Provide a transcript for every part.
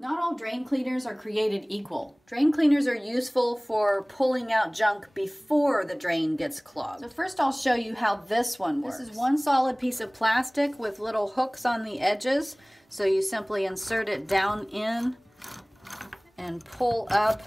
Not all drain cleaners are created equal. Drain cleaners are useful for pulling out junk before the drain gets clogged. So first I'll show you how this one works. This is one solid piece of plastic with little hooks on the edges. So you simply insert it down in and pull up.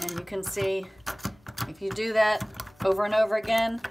And you can see if you do that over and over again,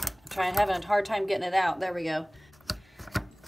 I'm trying having a hard time getting it out. There we go.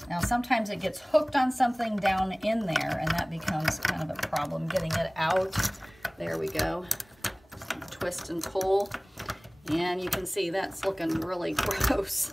Now sometimes it gets hooked on something down in there and that becomes kind of a problem getting it out. There we go. Twist and pull. And you can see that's looking really gross.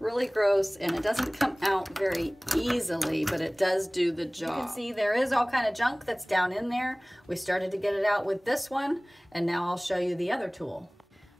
really gross and it doesn't come out very easily, but it does do the job. You can see there is all kind of junk that's down in there. We started to get it out with this one and now I'll show you the other tool.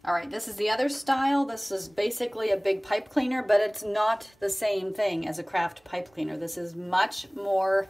All right, this is the other style. This is basically a big pipe cleaner, but it's not the same thing as a craft pipe cleaner. This is much more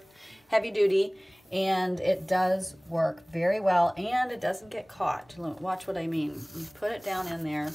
heavy duty and it does work very well and it doesn't get caught. Watch what I mean. You put it down in there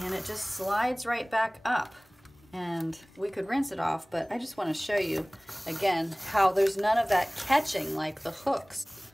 and it just slides right back up and we could rinse it off, but I just want to show you again how there's none of that catching like the hooks.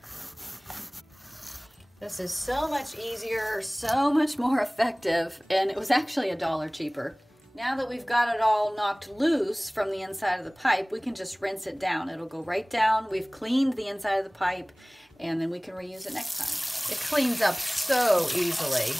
This is so much easier, so much more effective, and it was actually a dollar cheaper. Now that we've got it all knocked loose from the inside of the pipe, we can just rinse it down. It'll go right down. We've cleaned the inside of the pipe, and then we can reuse it next time. It cleans up so easily.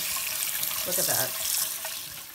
Look at that.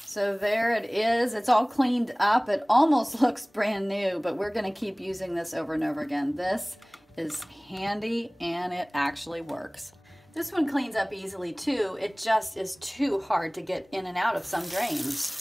So there it is. It's all cleaned up. It almost looks brand new, but we're going to keep using this over and over again. This is handy, and it actually works. This one cleans up easily too. It just is too hard to get in and out of some drains.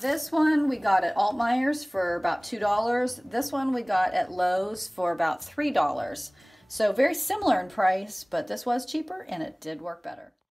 This one we got at Altmeyer's for about $2. This one we got at Lowe's for about $3. So very similar in price, but this was cheaper and it did work better.